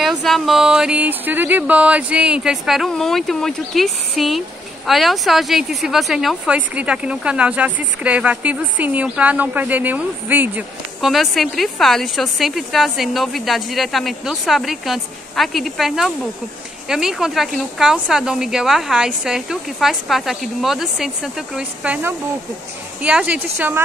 meus amores, tudo de boa, gente? Eu espero muito, muito que sim. Olha só, gente, se você não for inscrito aqui no canal, já se inscreva, ativa o sininho para não perder nenhum vídeo. Como eu sempre falo, estou sempre trazendo novidades diretamente dos fabricantes aqui de Pernambuco. Eu me encontro aqui no Calçadão Miguel Arraes, certo? Que faz parte aqui do Moda Centro Santa Cruz, Pernambuco. E a gente chama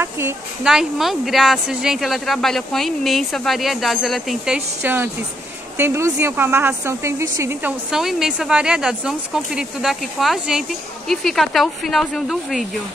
aqui na Irmã Graça, gente, ela trabalha com imensa variedade, ela tem textantes, tem blusinha com amarração, tem vestido, então são imensas variedades. Vamos conferir tudo aqui com a gente e fica até o finalzinho do vídeo.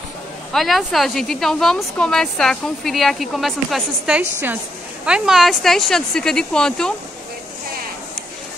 Olha só, gente, então vamos começar a conferir aqui, começando com essas textantes. Oi, irmã, as textantes fica de quanto?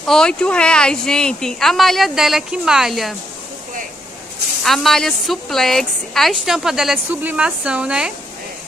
Oito reais, gente. A malha dela é que malha? Suplex. A malha suplex. A estampa dela é sublimação, né?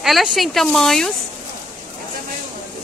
É. Ela tem tamanhos? É tamanho único,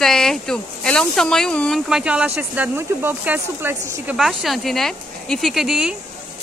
Certo. Ela é um tamanho único, mas tem uma elasticidade muito boa, porque a suplex estica bastante, né? E fica de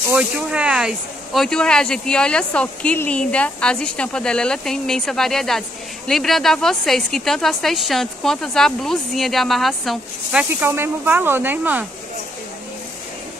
oito reais. Oito reais, gente. E olha só que linda as estampas dela. Ela tem imensa variedade. Lembrando a vocês que tanto as texantes quanto a blusinha de amarração vai ficar o mesmo valor, né, irmã?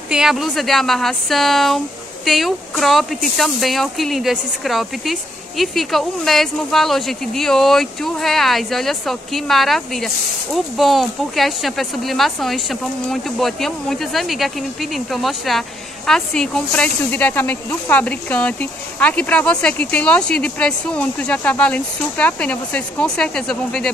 Tem a blusa de amarração, tem o cropped também, ó que lindo esses croppeds. E fica o mesmo valor, gente, de oito reais. Olha só que maravilha. O bom, porque a estampa é sublimação, é uma estampa muito boa. Tinha muitas amigas aqui me pedindo para eu mostrar assim, com preço diretamente do fabricante. Aqui para você que tem lojinha de preço único, já tá valendo super a pena. Vocês com certeza vão vender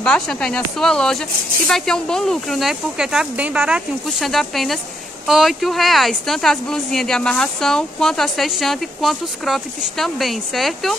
bastante aí na sua loja e vai ter um bom lucro, né? Porque tá bem baratinho, custando apenas oito reais. Tanto as blusinhas de amarração, quanto as fechantes, quanto os croppeds também, certo?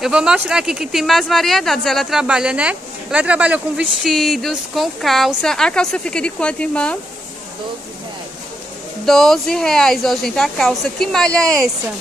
Eu vou mostrar aqui que tem mais variedades. Ela trabalha, né? Ela trabalha com vestidos, com calça. A calça fica de quanto, irmã? 12 reais. 12 reais, ó, gente, a calça. Que malha é essa?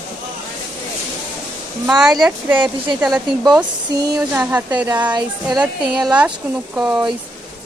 Malha crepe, gente, ela tem bolsinhos nas laterais, ela tem elástico no cós,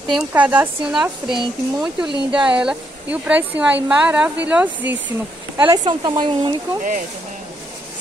tem um pedacinho na frente, muito linda ela. E o precinho aí maravilhosíssimo. Elas são tamanho único? É, tamanho.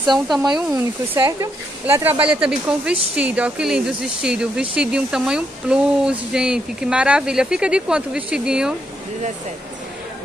São tamanho único, certo? Ela trabalha também com vestido, ó, que lindo os vestidos. Vestidinho tamanho plus, gente, que maravilha. Fica de quanto o vestidinho? 17.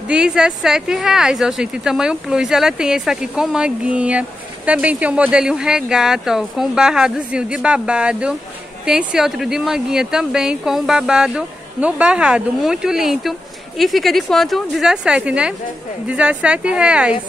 17 reais, ó, gente, tamanho plus. Ela tem esse aqui com manguinha. Também tem um modelinho regata, ó, com um barradozinho de babado. Tem esse outro de manguinha também, com um babado no barrado. Muito lindo. E fica de quanto? 17, né? 17, 17 reais.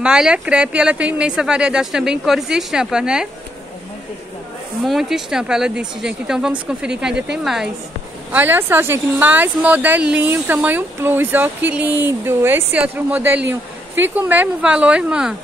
Malha crepe, ela tem imensa variedade também em cores e estampas, né? Muita estampa, ela disse, gente. Então vamos conferir que ainda tem mais. Olha só, gente, mais modelinho, tamanho plus, ó que lindo. Esse outro modelinho. Fica o mesmo valor, irmã?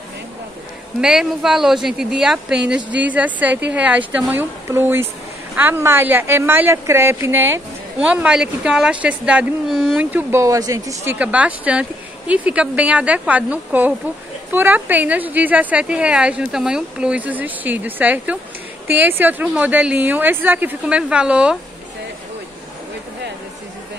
Mesmo valor, gente, de apenas R$17,00, tamanho plus. A malha é malha crepe, né? Uma malha que tem uma elasticidade muito boa, gente. Estica bastante e fica bem adequado no corpo por apenas R$17,00 no tamanho plus os vestidos, certo? Tem esse outro modelinho. Esses aqui ficam o mesmo valor?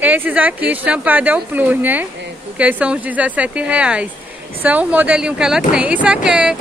Esses aqui estampado é o Plus, né? Que são os 17 reais. São os modelinhos que ela tem. Isso aqui é,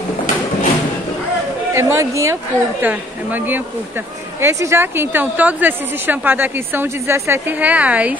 é manguinha curta. É manguinha curta. Esses aqui, então, todos esses estampados aqui são 17 reais.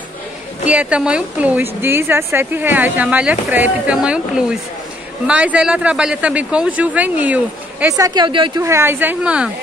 Que é tamanho Plus. 17 reais na malha crepe, tamanho Plus. Mas ela trabalha também com o juvenil. Esse aqui é o de 8 reais, a irmã?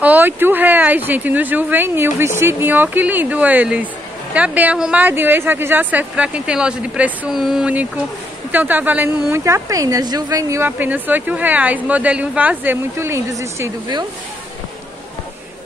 Oito reais, gente, no juvenil, vestidinho. Ó, que lindo eles. Tá bem arrumadinho. Esse aqui já serve para quem tem loja de preço único. Então tá valendo muito a pena. Juvenil, apenas oito reais. Modelinho vazio, muito lindo os vestidos, viu?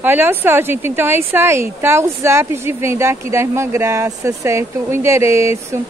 Olha só, gente, então é isso aí, tá? Os zaps de venda aqui da Irmã Graça, certo? O endereço,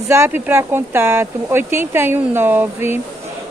zap para contato, 819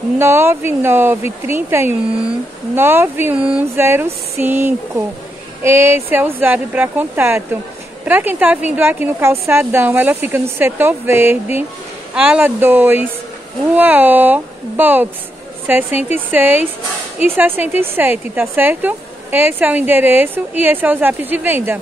9931 9105. Esse é o zap para contato. Para quem está vindo aqui no calçadão, ela fica no setor verde, ala 2, rua O, box 66 e 67, tá certo? Esse é o endereço e esse é o zap de venda.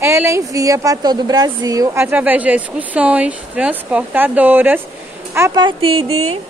Ela envia para todo o Brasil através de excursões, transportadoras, a partir de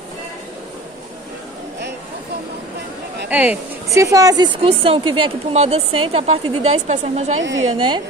É, se for as excursão que vem aqui pro Moda Center, a partir de 10 peças a já envia, né?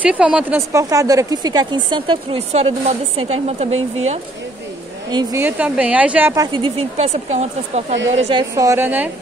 Se for uma transportadora que fica aqui em Santa Cruz, fora do modo centro, a irmã também envia? Envia também. Aí já é a partir de 20 peças, porque é uma transportadora, já é fora, né?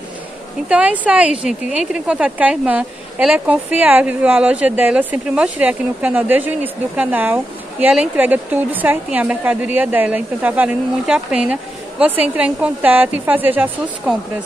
Então é isso aí, gente. Entre em contato com a irmã. Ela é confiável, viu? A loja dela eu sempre mostrei aqui no canal, desde o início do canal. E ela entrega tudo certinho, a mercadoria dela. Então tá valendo muito a pena você entrar em contato e fazer já suas compras.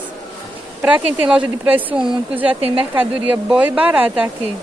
Para quem tem loja de preço único, já tem mercadoria boa e barata aqui.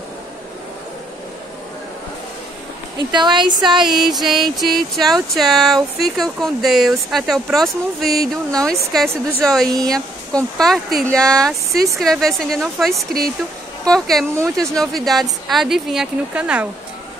Então é isso aí, gente. Tchau, tchau. Fica com Deus. Até o próximo vídeo. Não esquece do joinha, compartilhar, se inscrever se ainda não for inscrito, porque muitas novidades adivinham aqui no canal.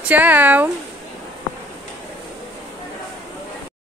Tchau!